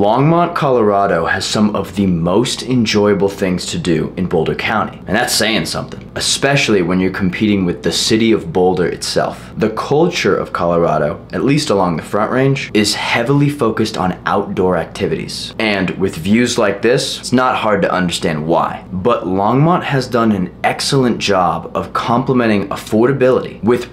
Longmont, Colorado has some of the most enjoyable things to do in Boulder County, and that's saying something, especially when you're competing with the city of Boulder itself. The culture of Colorado, at least along the Front Range, is heavily focused on outdoor activities. And with views like this, it's not hard to understand why. But Longmont has done an excellent job of complementing affordability with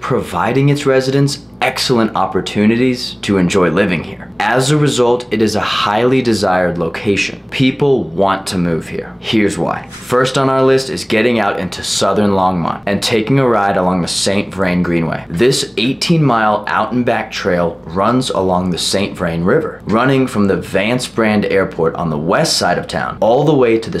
providing its residents excellent opportunities to enjoy living here. As a result, it is a highly desired location. People want to move here. Here's why. First on our list is getting out into southern Longmont and taking a ride along the St. Vrain Greenway. This 18 mile out and back trail runs along the St. Vrain River, running from the Vance Brand Airport on the west side of town all the way to the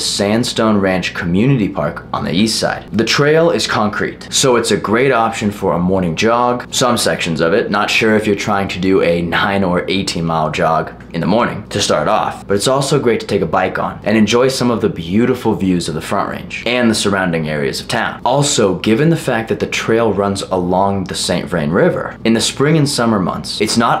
Sandstone Ranch Community Park on the east side. The trail is concrete, so it's a great option for a morning jog, some sections of it, not sure if you're trying to do a 9 or 18 mile jog in the morning to start off, but it's also great to take a bike on and enjoy some of the beautiful views of the Front Range and the surrounding areas of town. Also, given the fact that the trail runs along the St. Vrain River, in the spring and summer months, it's not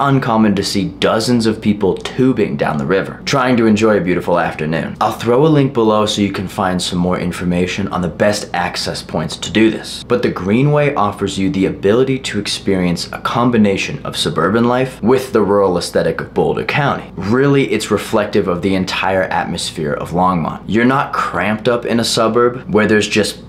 uncommon to see dozens of people tubing down the river, trying to enjoy a beautiful afternoon. I'll throw a link below so you can find some more information on the best access points to do this. But the Greenway offers you the ability to experience a combination of suburban life with the rural aesthetic of Boulder County. Really, it's reflective of the entire atmosphere of Longmont. You're not cramped up in a suburb where there's just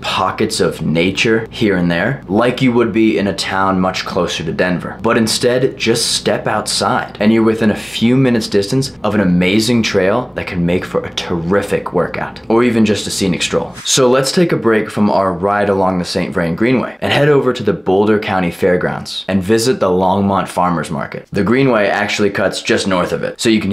pockets of nature here and there, like you would be in a town much closer to Denver. But instead, just step outside and you're within a few minutes distance of an amazing trail that can make for a terrific workout, or even just a scenic stroll. So let's take a break from our ride along the St. Vrain Greenway and head over to the Boulder County Fairgrounds and visit the Longmont Farmers Market. The Greenway actually cuts just north of it, so you can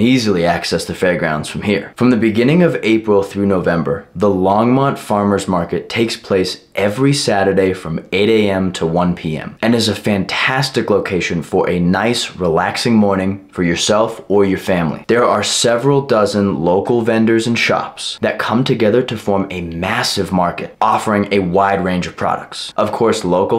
easily access the fairgrounds from here. From the beginning of April through November, the Longmont Farmers Market takes place every Saturday from 8 a.m. to 1 p.m. and is a fantastic location for a nice, relaxing morning for yourself or your family. There are several dozen local vendors and shops that come together to form a massive market, offering a wide range of products. Of course, local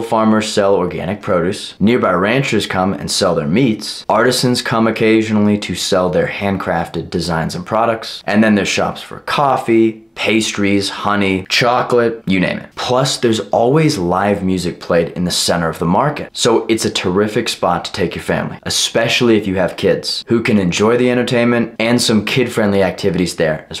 farmers sell organic produce, nearby ranchers come and sell their meats, artisans come occasionally to sell their handcrafted designs and products, and then there's shops for coffee, pastries, honey, chocolate, you name it. Plus, there's always live music played in the center of the market. So it's a terrific spot to take your family, especially if you have kids who can enjoy the entertainment and some kid-friendly activities there as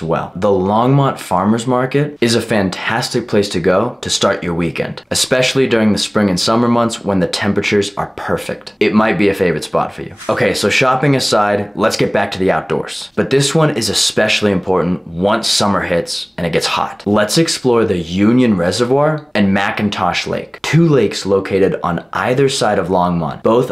well. The Longmont Farmers Market is a fantastic place to go to start your weekend, especially during the spring and summer months when the temperatures are perfect. It might be a favorite spot for you. Okay, so shopping aside, let's get back to the outdoors. But this one is especially important once summer hits and it gets hot. Let's explore the Union Reservoir and McIntosh Lake, two lakes located on either side of Longmont, both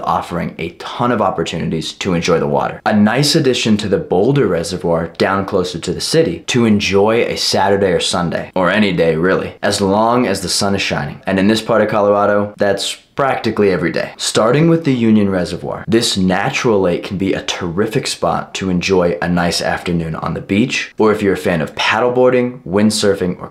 offering a ton of opportunities to enjoy the water. A nice addition to the Boulder Reservoir down closer to the city to enjoy a Saturday or Sunday, or any day really, as long as the sun is shining. And in this part of Colorado, that's practically every day. Starting with the Union Reservoir, this natural lake can be a terrific spot to enjoy a nice afternoon on the beach, or if you're a fan of paddleboarding, windsurfing, or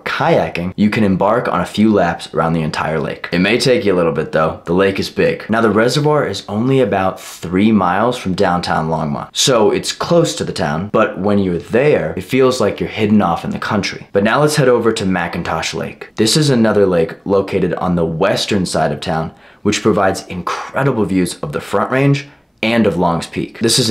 kayaking, you can embark on a few laps around the entire lake. It may take you a little bit though, the lake is big. Now the reservoir is only about three miles from downtown Longmont, so it's close to the town, but when you're there, it feels like you're hidden off in the country. But now let's head over to McIntosh Lake. This is another lake located on the western side of town which provides incredible views of the Front Range and of Long's Peak. This is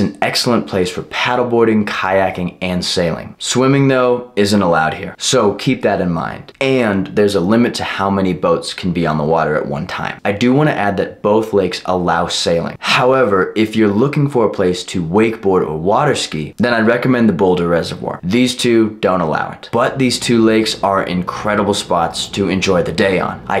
an excellent place for paddleboarding, kayaking, and sailing. Swimming though isn't allowed here, so keep that in mind. And there's a limit to how many boats can be on the water at one time. I do want to add that both lakes allow sailing. However, if you're looking for a place to wakeboard or water ski, then I'd recommend the Boulder Reservoir. These two don't allow it. But these two lakes are incredible spots to enjoy the day on. I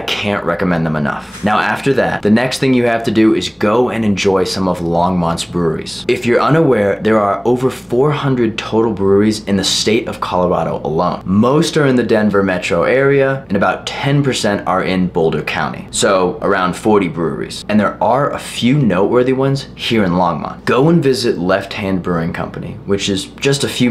can't recommend them enough. Now after that, the next thing you have to do is go and enjoy some of Longmont's breweries. If you're unaware, there are over 400 total breweries in the state of Colorado alone. Most are in the Denver metro area and about 10% are in Boulder County. So around 40 breweries. And there are a few noteworthy ones here in Longmont. Go and visit Left Hand Brewing Company, which is just a few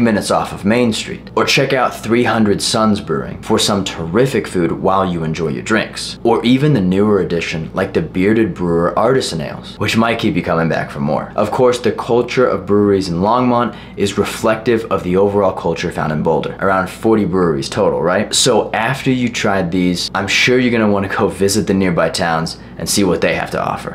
minutes off of Main Street. Or check out 300 Suns Brewing for some terrific food while you enjoy your drinks. Or even the newer addition like the Bearded Brewer Artisan Ales, which might keep you coming back for more. Of course, the culture of breweries in Longmont is reflective of the overall culture found in Boulder. Around 40 breweries total, right? So after you tried these, I'm sure you're gonna wanna go visit the nearby towns and see what they have to offer.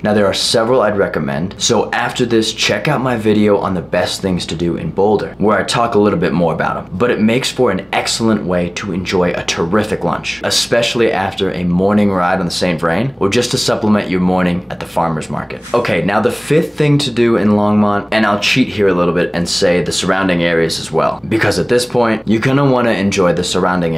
Now there are several I'd recommend, so after this, check out my video on the best things to do in Boulder, where I talk a little bit more about them. But it makes for an excellent way to enjoy a terrific lunch, especially after a morning ride on the St. Vrain, or just to supplement your morning at the farmer's market. Okay, now the fifth thing to do in Longmont, and I'll cheat here a little bit and say the surrounding areas as well, because at this point, you're gonna wanna enjoy the surrounding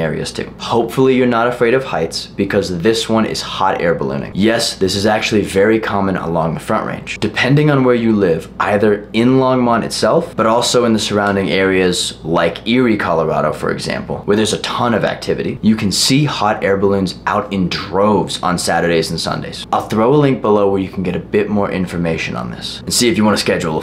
areas too. Hopefully you're not afraid of heights, because this one is hot air ballooning. Yes, this is actually very common along the Front Range. Depending on where you live, either in Longmont itself, but also in the surrounding areas like Erie, Colorado, for example, where there's a ton of activity, you can see hot air balloons out in droves on Saturdays and Sundays. I'll throw a link below where you can get a bit more information on this and see if you want to schedule a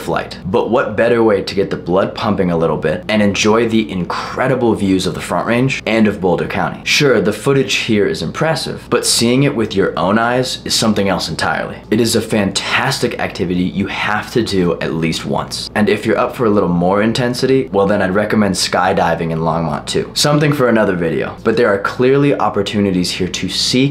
flight. But what better way to get the blood pumping a little bit and enjoy the incredible views of the Front Range and of Boulder County. Sure, the footage here is impressive, but seeing it with your own eyes is something else entirely. It is a fantastic activity you have to do at least once. And if you're up for a little more intensity, well then I'd recommend skydiving in Longmont too. Something for another video, but there are clearly opportunities here to see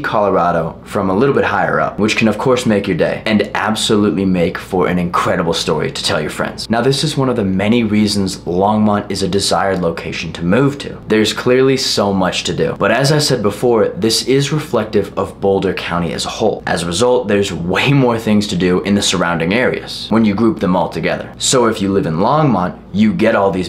Colorado from a little bit higher up, which can of course make your day and absolutely make for an incredible story to tell your friends. Now this is one of the many reasons Longmont is a desired location to move to. There's clearly so much to do, but as I said before, this is reflective of Boulder County as a whole. As a result, there's way more things to do in the surrounding areas when you group them all together. So if you live in Longmont, you get all these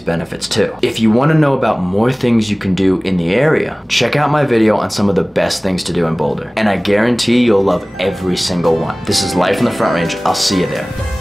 benefits too. If you want to know about more things you can do in the area, check out my video on some of the best things to do in Boulder. And I guarantee you'll love every single one. This is Life in the Front Range. I'll see you there.